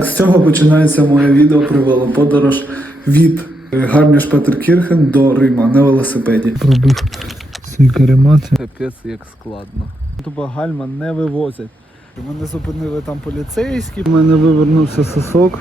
З цього починається моє відео про велоподорож від Гарміш Петеркірхен до Рима на велосипеді. Пробив свій каремат. Капець як складно. Тупо гальма не вивозять. Мене зупинили там поліцейські. У мене вивернувся сосок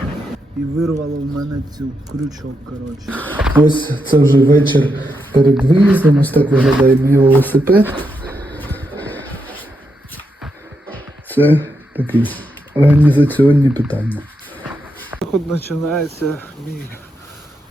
і вирвало в мене цю крючок. коротше. Ось це вже вечір перед виїздом. Ось так виглядає мій велосипед. Це такі організаційні питання. От починається мій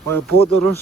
моя подорож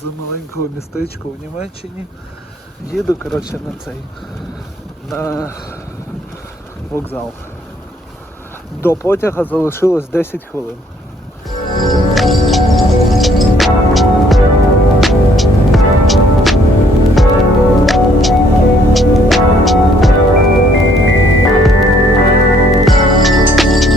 з маленького містечка в Німеччині. Їду, коротше, на цей на вокзал. До потяга залишилось 10 хвилин.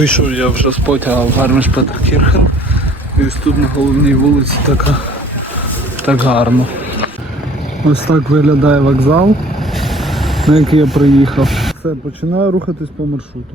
Вийшов я вже з потяга в Гарміш Петеркірхен. І ось тут на головній вулиці така так гарно. Ось так виглядає вокзал, на який я приїхав. Все, починаю рухатись по маршруту.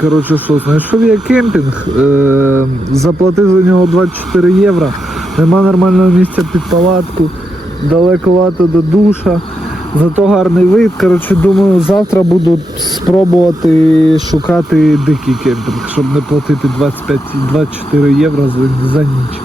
Коротше, що, знайшов я кемпінг, е, заплатив за нього 24 євро, нема нормального місця під палатку, далековато до душа, зато гарний вид. Коротше, думаю, завтра буду спробувати шукати дикий кемпінг, щоб не платити 25-24 євро за, ніч.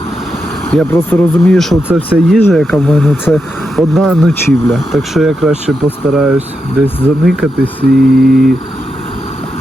Я просто розумію, що це вся їжа, яка в мене, це одна ночівля. Так що я краще постараюсь десь заникатись і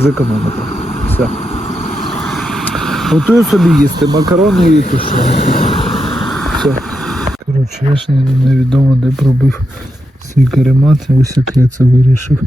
зекономити. Все. Готую собі їсти макарони і тушонку. Все. Коротше, я ж невідомо де пробив свій каремат, ось як я це вирішив.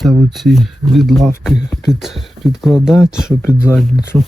Це оці відлавки під, підкладати, що під задницю.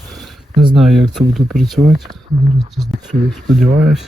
Не знаю, як це буде працювати. Зараз дізнаюсь. Сподіваюсь,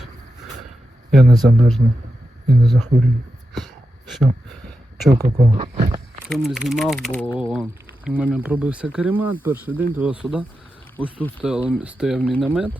я не замерзну і не захворію. Все. Чого какого? Що не знімав, бо у мене пробився каремат, перший день туди сюди. Ось тут стояв мій намет.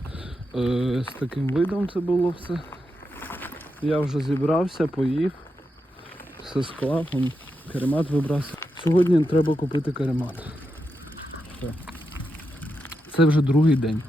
Е, з таким видом це було все. Я вже зібрався, поїв, все склав, он, каремат вибрався. Сьогодні треба купити каремат. Все. Це вже другий день.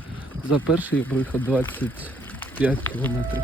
За перший я проїхав 25 кілометрів.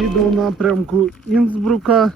Їду в напрямку Інсбрука,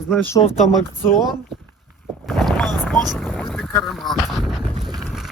знайшов там акціон. Думаю, зможу купити каремат.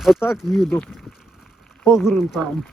Отак їду по ґрунтам.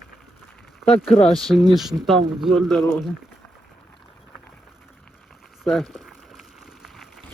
Так краще, ніж там вдоль дороги. Все.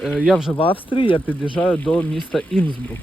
Е, Я вже в Австрії, я під'їжджаю до міста Інсбрук.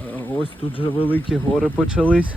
Е, Ось тут вже великі гори почались.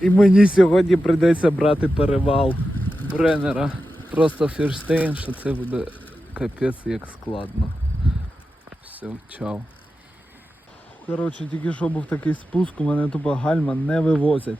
І мені сьогодні прийдеться брати перевал Бреннера. Просто фірштейн, що це буде капець як складно. Все, чао. Коротше, тільки що був такий спуск, у мене тупо гальма не вивозять.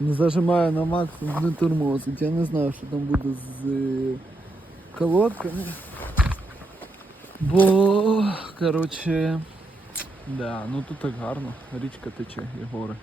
Не зажимаю на максимум, не тормозить. Я не знаю, що там буде з е, колодками. Бо, коротше, да, ну тут так гарно. Річка тече і гори.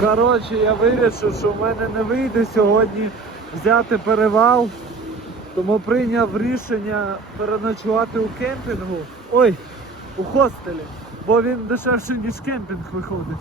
Коротше, я вирішив, що в мене не вийде сьогодні взяти перевал, тому прийняв рішення переночувати у кемпінгу. Ой, у хостелі, бо він дешевше, ніж кемпінг виходить.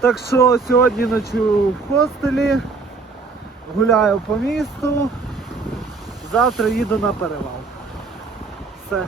Так що сьогодні ночую в хостелі, гуляю по місту, завтра їду на перевал. Все.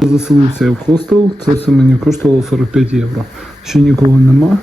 Заселився я в хостел, це все мені коштувало 45 євро. Ще нікого нема.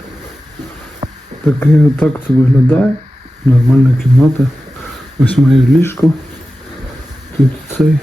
Так, так це виглядає. Нормальна кімната. Ось моє ліжко. Тут цей.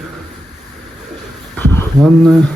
Ванна.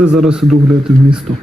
Все, зараз іду гуляти в місто.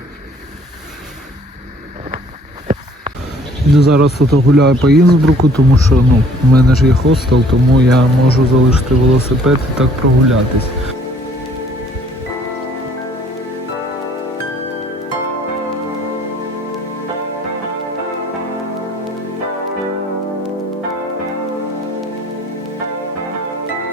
Я зараз тут гуляю по Інсбруку, тому що ну, в мене ж є хостел, тому я можу залишити велосипед і так прогулятись.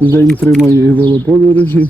День три моєї велоподорожі.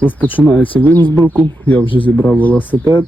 Розпочинається в Інсбруку. Я вже зібрав велосипед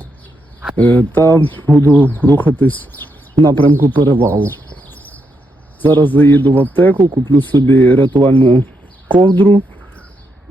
е, та буду рухатись в напрямку перевалу. Зараз заїду в аптеку, куплю собі рятувальну ковдру,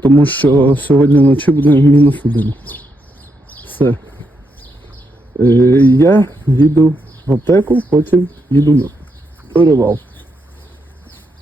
тому що сьогодні вночі буде мінус один. Все. Е, Я їду в аптеку, потім їду на перевал.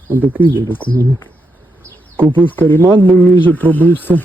А такий дядьок у мене. Купив карімат, бо мій вже пробився.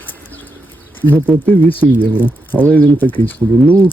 Заплатив 8 євро. Але він такий собі. Ну,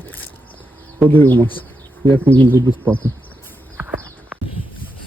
подивимось, як мені буде спати.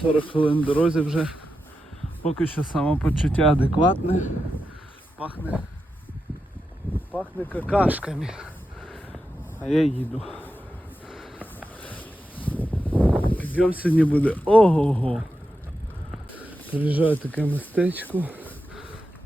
40 хвилин в дорозі вже. Поки що самопочуття адекватне. Пахне. Пахне какашками. А я їду. Підйом сьогодні буде ого-го. Приїжджаю таке містечко.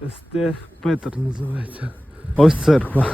СТ Петр називається. Ось церква.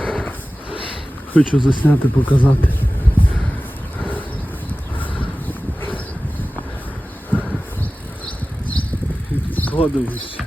Хочу засняти, показати. І тут кладовище.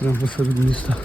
Прямо посеред міста.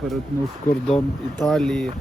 Перетнув кордон Італії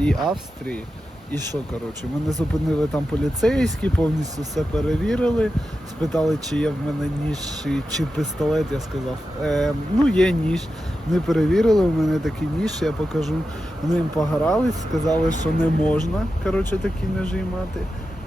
і Австрії. І що, коротше, мене зупинили там поліцейські, повністю все перевірили. Спитали, чи є в мене ніж і- чи пістолет. Я сказав, е, ну є ніж. Вони перевірили, у мене такий ніж, я покажу. Вони їм погрались, сказали, що не можна коротше, такі ножі мати.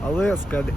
Але сказали,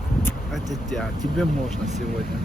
а тетя, тебе можна сьогодні.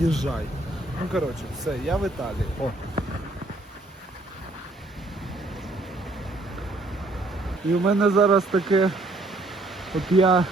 Їжджай. Ну коротше, все, я в Італії. О. І у мене зараз таке, от я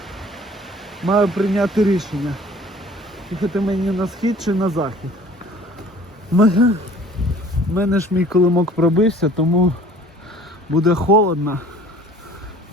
маю прийняти рішення. Їхати мені на схід чи на захід. У мене, ж мій колимок пробився, тому буде холодно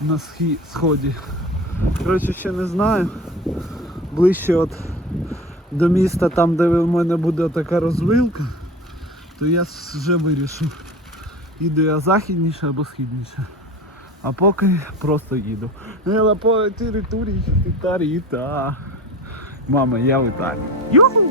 на сході. Коротше, ще не знаю. Ближче от до міста, там де в мене буде така розвилка, то я вже вирішив. Їду я західніше або східніше. А поки просто їду. Нела по території Ітаріта. Мама, я в Італії. Юху!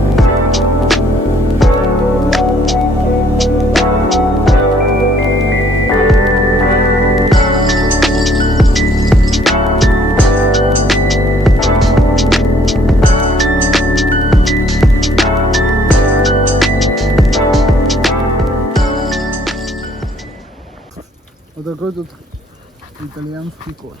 итальянский котик.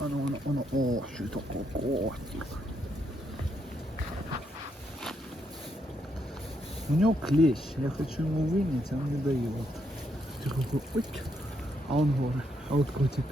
Оно, оно, оно, о, что это такое котик. У него клещ, я хочу ему вынять, а он не дает. Тихо, ой, а он горы, а вот котик.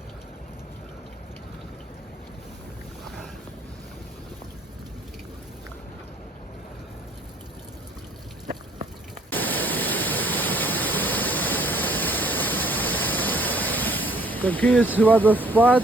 Такий водоспад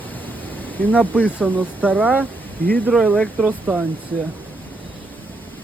і написано стара гідроелектростанція.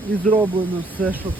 І зроблено все, щоб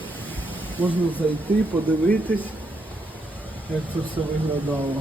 можна зайти, подивитись, як це все виглядало.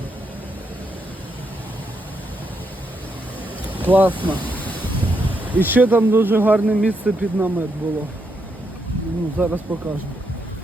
Класно. І ще там дуже гарне місце під намет було. Ну, зараз покажу.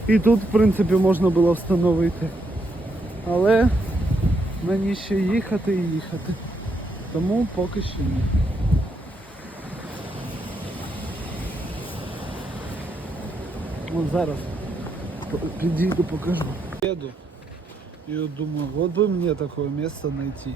І тут, в принципі, можна було встановити. Але мені ще їхати і їхати. Тому поки що ні. От зараз п- підійду, покажу. Еду и вот думаю, вот бы мне такое место найти.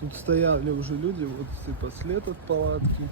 Тут стояли уже люди, вот типа след от палатки,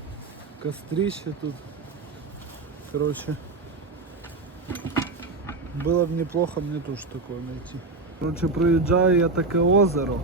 кострище тут. Короче, было бы неплохо мне тоже такое найти. Короче, проїжджаю я таке озеро.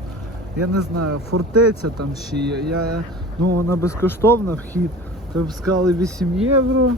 Я не знаю, фортеця там ще є. Я, ну, вона безкоштовна вхід. Тобто сказали 8 євро.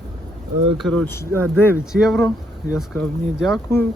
Е, Коротше, 9 євро. Я сказав ні, дякую.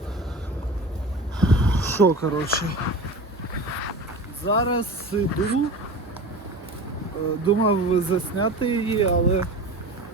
Що, коротше? Зараз іду. Е, Думав засняти її, але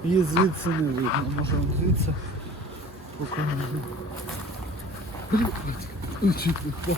її звідси не видно. Може звідси покажу. Ой, чуть впав.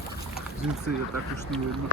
Звідси її також не видно.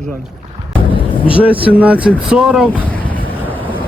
Жаль. Вже 17.40.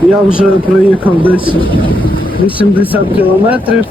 Я вже проїхав десь 80 кілометрів.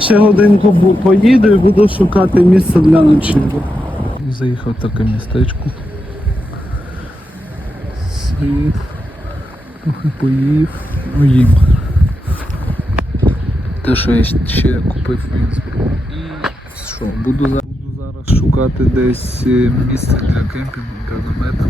Ще годинку поїду і буду шукати місце для ночівлі. Заїхав в таке містечко. Сів, трохи поїв, ну їм. Те, що я ще купив в Інсбруку. Що, буду, за- буду зараз шукати десь е, місце для кемпінгу, для намету.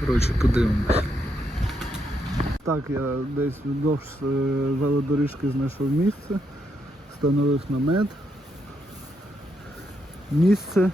Коротше, подивимось. Так, я десь вздовж е, велодоріжки знайшов місце, встановив намет. Місце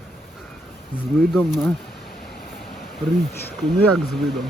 з видом на річку. Ну як з видом?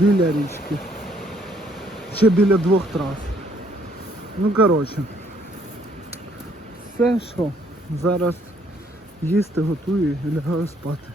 Біля річки. Ще біля двох трас. Ну коротше. Все що? Зараз їсти готую і лягаю спати.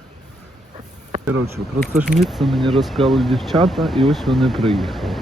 Коротше, про це ж місце мені розказали дівчата і ось вони приїхали.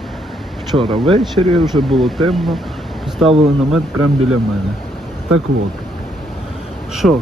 Вчора ввечері вже було темно, поставили намет прямо біля мене. Так от. Що?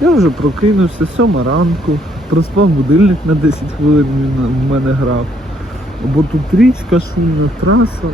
Я вже прокинувся, сьома ранку, проспав будильник на 10 хвилин, в мене грав. Бо тут річка шумна, траса.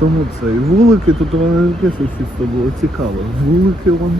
Тому це. І вулики, тут у мене таке сусідство було цікаве. Вулики вон,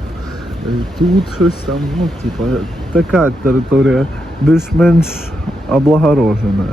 е, тут щось там, ну, типа, така територія більш-менш облагорожена.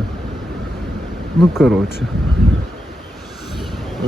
Ну, коротше.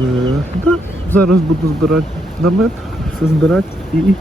Е, да, зараз буду збирати намет, все збирати і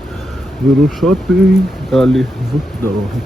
вирушати далі в дорогу.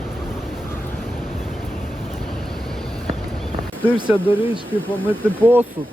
Спустився до річки помити посуд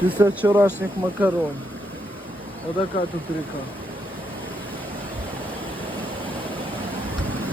після вчорашніх макарон. Отака тут ріка.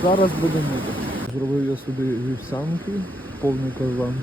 Зараз буду мити. Зробив я собі вівсянки, повний казан.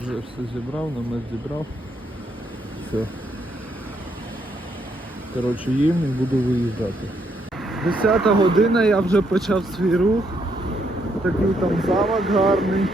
Вже все зібрав, намет зібрав. Все. Коротше, їм і буду виїжджати. Десята година я вже почав свій рух. Такий там замок гарний.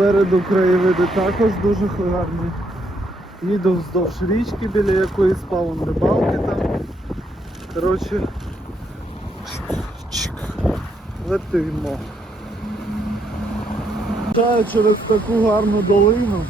Спереду краєвиди також дуже гарні. Їду вздовж річки, біля якої спав он рибалки там. Коротше. Летимо. Чаю через таку гарну долину.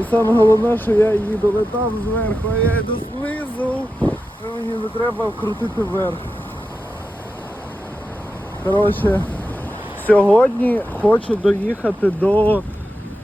І саме головне, що я їду не там зверху, а я йду знизу. І мені не треба вкрутити вверх. Коротше, сьогодні хочу доїхати до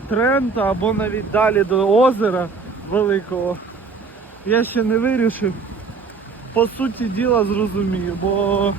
Трента або навіть далі до озера великого. Я ще не вирішив. По суті діла зрозумію, бо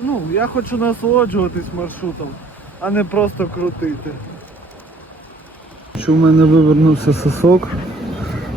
ну, я хочу насолоджуватись маршрутом, а не просто крутити. Що в мене вивернувся сосок.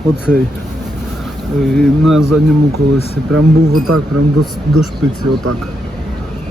Оцей. І на задньому колесі. Прям був отак, прям до, до шпиці, отак.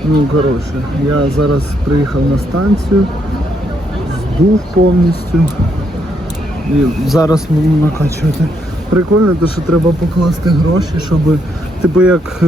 Ну коротше, я зараз приїхав на станцію, здув повністю. І зараз буду накачувати. Прикольно, те, що треба покласти гроші, щоб, типу як е,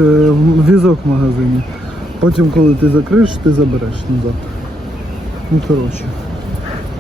візок в магазині. Потім, коли ти закриєш, ти забереш назад. Ну коротше.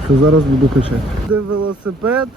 Що зараз буду качати. Де велосипед?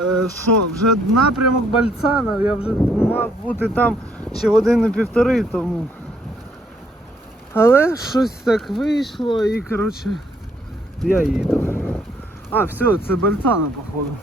Е, Що, вже напрямок Бальцана, я вже мав бути там ще години півтори тому. Але щось так вийшло і коротше я їду. А, все, це Бальцана, походу.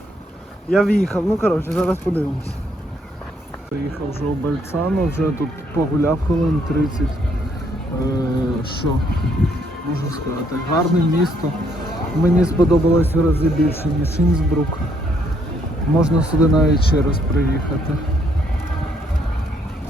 Я в'їхав, ну коротше, зараз подивимось. Приїхав вже у Бальцану, вже тут погуляв хвилин 30. Е, що можу сказати, гарне місто. Мені сподобалось в рази більше, ніж Інсбрук. Можна сюди навіть ще раз приїхати.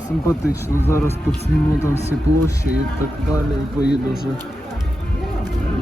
Симпатично, зараз підсніму там всі площі і так далі і поїду вже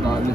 далі.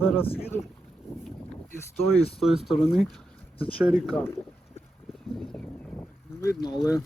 Зараз їду і з тої, і з тої сторони Тече ріка. Не видно, але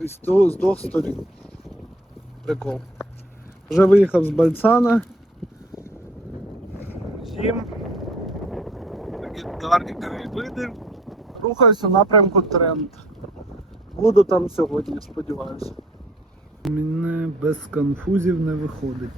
з, з двох сторін. Прикол. Вже виїхав з Бальцана. Їм. Такі гарні краєвиди. Рухаюся в напрямку тренд. Буду там сьогодні, сподіваюся. Мене без конфузів не виходить.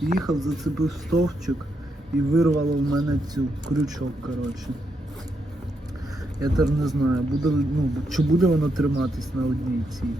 Їхав, зацепив стовпчик і вирвало в мене цю крючок, коротше. Я тепер не знаю, буде, ну, чи буде воно триматись на одній цій.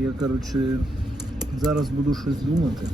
Я, коротше, зараз буду щось думати.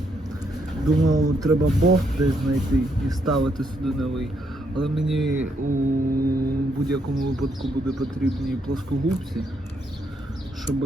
Думав, треба болт десь знайти і ставити сюди новий. Але мені у будь-якому випадку буде потрібні плоскогубці, щоб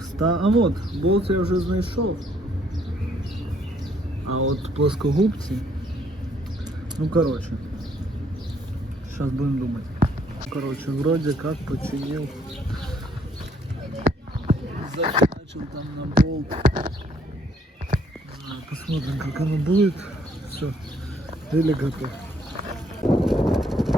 вста... А от, болт я вже знайшов. А от плоскогубці. Ну коротше. Сейчас будем думать. Короче, вроде как починил. Захерачил там на болт. Посмотрим, как оно будет. Все. Или готов.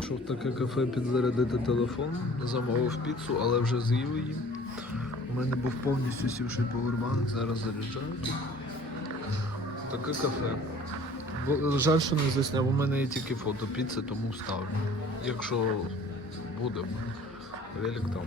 Пішов таке кафе підзарядити телефон, замовив піцу, але вже з'їв її. У мене був повністю сівший повербанк, зараз заряджаю. Таке кафе. Жаль, що не засняв. У мене є тільки фото піци, тому ставлю. Якщо буде, велик там.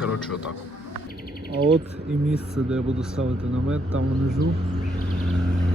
Коротше, отак. А от і місце, де я буду ставити намет, там внизу.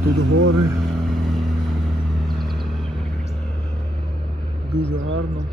Тут гори. Дуже гарно.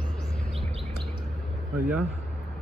А я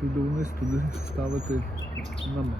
піду вниз туди ставити намет.